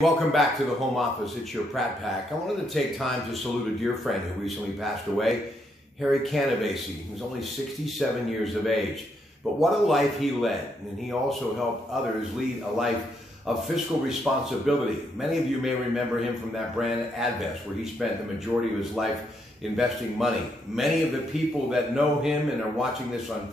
Welcome back to the home office. It's your Pratte Pack. I wanted to take time to salute a dear friend who recently passed away, Harry Canavesi. He was only 67 years of age. But what a life he led. And he also helped others lead a life of fiscal responsibility. Many of you may remember him from that brand Advest, where he spent the majority of his life investing money. Many of the people that know him and are watching this on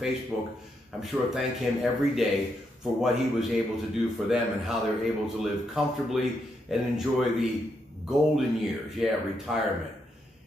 Facebook, I'm sure thank him every day for what he was able to do for them and how they're able to live comfortably and enjoy the golden years. Yeah, retirement.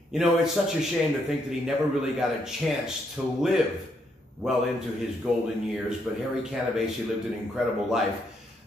You know, it's such a shame to think that he never really got a chance to live well into his golden years, but Harry Canavesi lived an incredible life.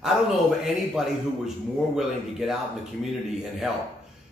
I don't know of anybody who was more willing to get out in the community and help.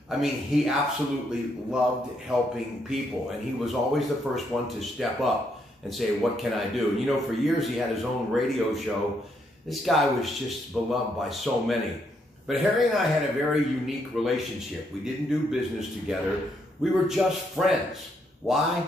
I mean, he absolutely loved helping people, and he was always the first one to step up and say, What can I do? And you know, for years he had his own radio show. This guy was just beloved by so many. But Harry and I had a very unique relationship. We didn't do business together, we were just friends. Why?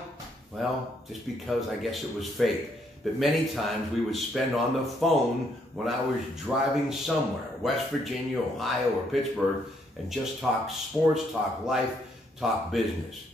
Well, just because I guess it was fate. But many times we would spend on the phone when I was driving somewhere, West Virginia, Ohio, or Pittsburgh, and just talk sports, talk life, talk business.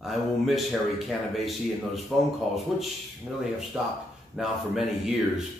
I will miss Harry Canavesi and those phone calls, which really have stopped now for many years.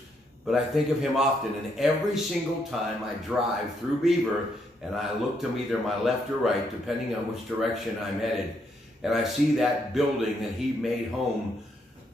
But I think of him often, and every single time I drive through Beaver and I look to either my left or right, depending on which direction I'm headed, and I see that building that he made home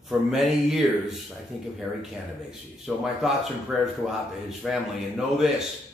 for many years, I think of Harry Canavesi. So my thoughts and prayers go out to his family, and know this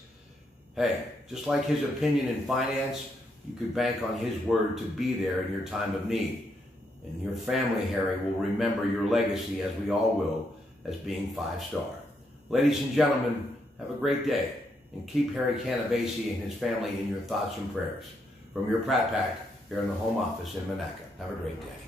hey, just like his opinion in finance, you could bank on his word to be there in your time of need. And your family, Harry, will remember your legacy, as we all will, as being five star. Ladies and gentlemen, have a great day and keep Harry Canavesi and his family in your thoughts and prayers. From your Pratte Pack here in the home office in Monaca. Have a great day.